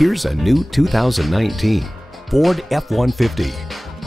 Here's a new 2019 Ford F-150.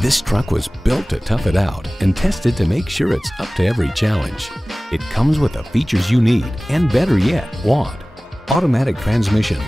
This truck was built to tough it out and tested to make sure it's up to every challenge. It comes with the features you need and better yet, want. Automatic transmission,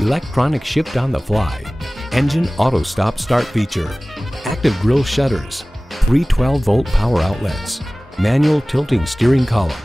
electronic shift on the fly, engine auto stop start feature, active grille shutters, three 12 volt power outlets, manual tilting steering column,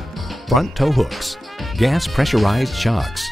front tow hooks, gas pressurized shocks,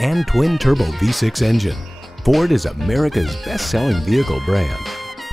and twin turbo V6 engine. Ford is America's best selling vehicle brand.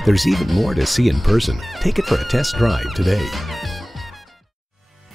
There's even more to see in person. Take it for a test drive today.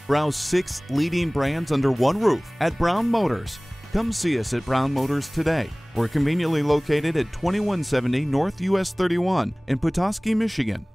Browse six leading brands under one roof at Brown Motors. Come see us at Brown Motors today. We're conveniently located at 2170 North US 31 in Petoskey, Michigan.